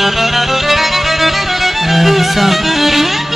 I'm sorry.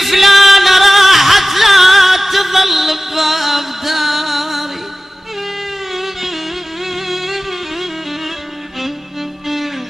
تقل فلانة راحت لا تظل بباب داري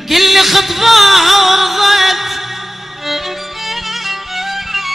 قل لي خطبها ورضت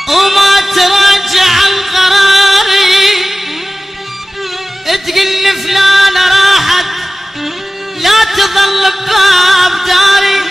وما تراجع عن قراري تقل لي فلانة راحت لا تظل بباب داري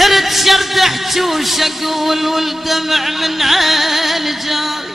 حرت شرد حجوش أقول والدمع من عين جاري.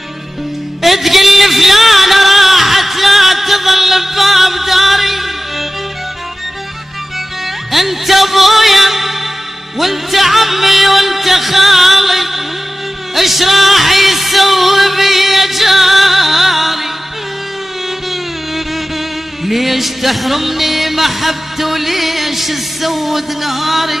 تحرمني محبته وليش تسود نهاري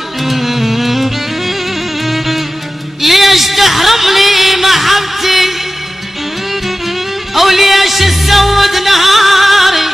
ليش تحرمني؟ محبتي أو ليش تسود نهاري؟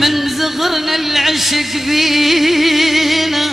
من زغرنا العشق بينا.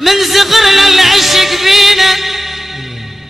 من زغرنا العشق بينا.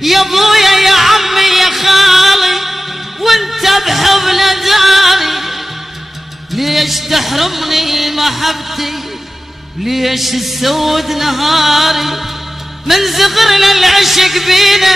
يا ابويا يا عمي يا خالي. وانت بحضن داري ليش تحرمني محبتي؟ ليش تسود نهاري؟ من زغرنا العشق بينا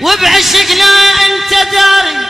وبعشقنا انت داري.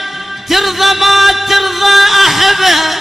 ترضى ما ترضى أحبها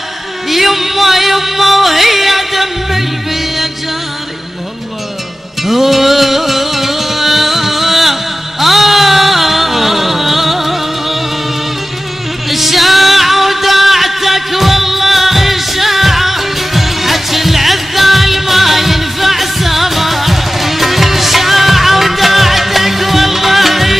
يما يما وهي دم